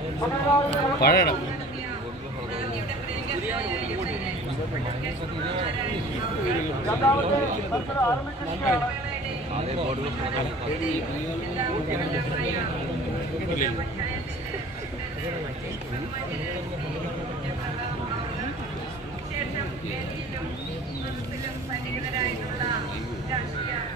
തുടങ്ങി ഇല്ല എടുത്തില്ല തുടങ്ങി തുടങ്ങി പഴയട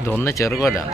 ഇതൊന്ന് ചെറുകോലാണ്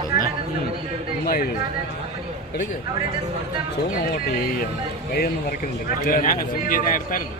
സൂം അങ്ങോട്ട് ചെയ്യാം കൈയൊന്നും മറക്കുന്നില്ല കുറച്ച് ഞാൻ zoom ചെയ്ത് എടുത്തായിരുന്നു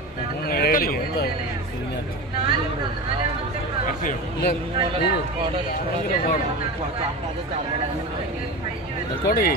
റെക്കോർഡ് ചെയ്യ്.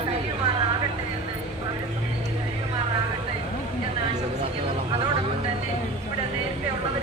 കഴിയുമാറാകട്ടെ എന്ന് കഴിയുമാറാകട്ടെ എന്ന് ആശംസിക്കുന്നു. അതോടൊപ്പം തന്നെ ഇവിടെ നേരത്തെ ഉള്ളവർ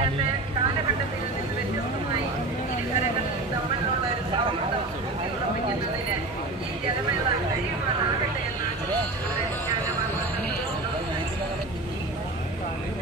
ഇന്നത്തെ കാലഘട്ടത്തിൽ നിന്ന് വ്യത്യസ്തമായി ഇരുകരകളിൽ തമ്മിലുള്ള ഒരു സൗഹൃദം ഉറപ്പിക്കുന്നതിന് ഈ ജലമേള കഴിയുമാറാകട്ടെ എന്ന് ആശംസിച്ചുകൊണ്ട്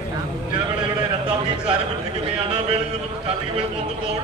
ഞാൻ ജലമേളയുടെ രണ്ടാം ഗീച്ച് ആരംഭിച്ചിരിക്കുകയാണ് വേളിൽ നിന്നും സ്റ്റാർട്ടിംഗ് വേളി നോക്കുമ്പോൾ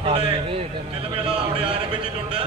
നമ്മുടെ ജലമേള അവിടെ ആരംഭിച്ചിട്ടുണ്ട്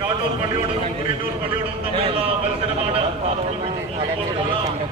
കാട്ടൂർ പള്ളിയോടും കുരിയന്നൂർ പള്ളിയോടും തമ്മിലുള്ള മത്സരമാണ്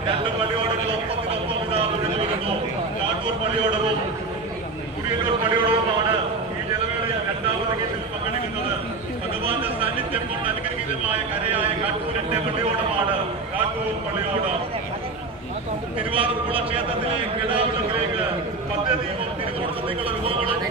രണ്ട് പള്ളിയോടുകൾ ഒപ്പത്തിനൊപ്പം ഇതാ മുഴുവൻ വരുന്നു കാട്ടൂർ പള്ളിയോടവും കുരിയന്നൂർ ഈ ജലമേള രണ്ടാമത് പങ്കെടുക്കുന്നത് ഭഗവാന്റെ സാന്നിധ്യം കൊണ്ട് അനുഗ്രഹീതമായ കരയായ കാട്ടൂരിന്റെ പള്ളിയോടമാണ് കാട്ടൂർ പള്ളിയോടം തിരുവാതിർക്കുള ക്ഷേത്രത്തിലെ കിടാവിളക്കിലേക്ക് പദ്ധതിയും തിരുവോണത്തിനുള്ള വിഭവങ്ങളും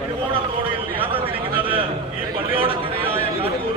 തിരുവോണത്തോടെയിൽ യാത്ര തിരിക്കുന്നത് ഈ പള്ളിയോടക്കിടയായ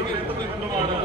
ക്ഷേത്രത്തിൽ നിന്നുമാണ്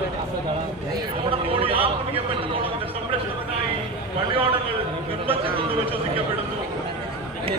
ഓണത്തോടെ ആത്മീയപ്പെട്ടോളത്തിന്റെ സംരക്ഷണത്തിനായി പള്ളിയോടങ്ങൾ നിർമ്മിച്ചെന്ന് വിശ്വസിക്കപ്പെടുന്നു.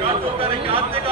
കാട്ടൂർക്കരയ്ക്ക് ആദ്യകാലം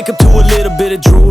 wake up to a little bit of drool.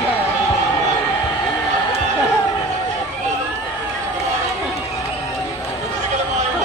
Yeah.